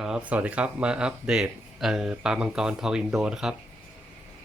ครับ สวัสดีครับ มาอัปเดตเอ่อปลามังกรทองอินโดนะครับ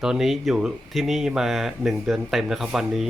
ตอนนี้อยู่ที่นี่มาหนึ่งเดือนเต็มนะครับ วันนี้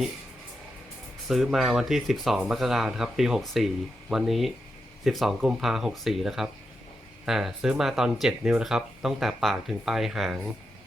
ซื้อมาวันที่12มกราคมครับ ปี64วันนี้12กุมภาพันธ์64นะครับ อ่า ซื้อมาตอน7นิ้วนะครับ ตั้งแต่ปากถึงปลายหาง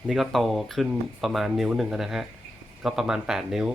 นี่ก็โตขึ้นประมาณนิ้วหนึ่งนะฮะ ก็ประมาณ8นิ้ว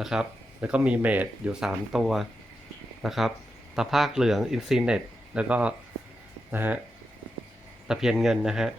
นะครับ แล้วก็มีเมดอยู่3ตัวนะครับ ตะภาคเหลืองอินซีเน็ต แล้วก็นะฮะะเพียนเงินนะฮะ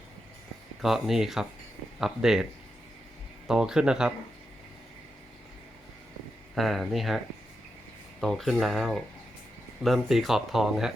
ก็นี่ครับ อัปเดต โตขึ้นนะครับ อ่า นี่ฮะ โตขึ้นแล้ว เริ่มตีขอบทองฮะ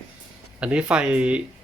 อันนี้ไฟ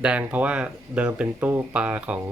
แดงเพราะว่าเดิมเป็นตู้ปลาของ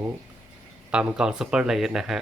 ปลามังกรซูเปอร์เลสนะฮะ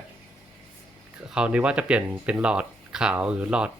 คราวนี้ว่าจะเปลี่ยนเป็นหลอดขาวหรือหลอด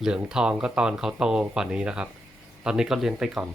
เหลืองทองก็ตอนเขาโตกว่านี้นะครับ ตอนนี้ก็เลี้ยงไปก่อน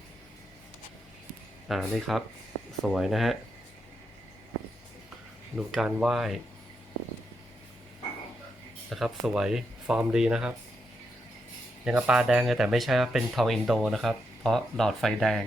อ่า นี่ครับ สวยนะฮะ ดูการไหว้นะครับ สวยฟอร์มดีนะครับยังกับปลาแดงเลยแต่ไม่ใช่ว่าเป็นทองอินโดนะครับ เพราะหลอดไฟแดง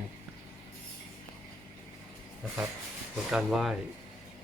นะครับดูการไหว้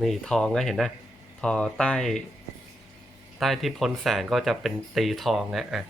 นี่ทองนะเห็นนะพอใต้ใต้ที่พ้นแสงก็จะเป็นตีทองนะอะ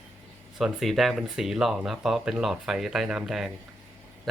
ส่วนสีแดงเป็นสีหลอกนะเพราะเป็นหลอดไฟใต้น้ำแดง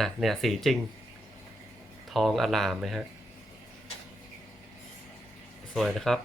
นะเนี่ยสีจริง ทองอลามไหมฮะ สวยนะครับ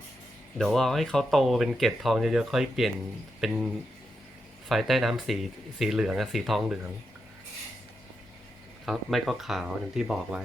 เดี๋ยวเอาให้เขาโตเป็นเกล็ดทองเยอะๆค่อยเปลี่ยนเป็นไฟใต้น้ำสีสีเหลืองอะสีทองเหลือง ครับไม่ก็ขาวอย่างที่บอกไว้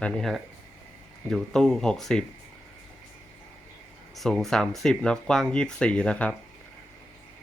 อันนี้ฮะ อยู่ตู้หกสิบสูงสามสิบนะกว้างยี่สิบสี่นะครับ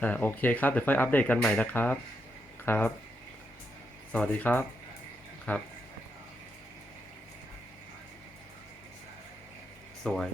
อ่าโอเคครับ เดี๋ยวค่อยอัปเดตกันใหม่นะครับ ครับ สวัสดีครับครับ สวย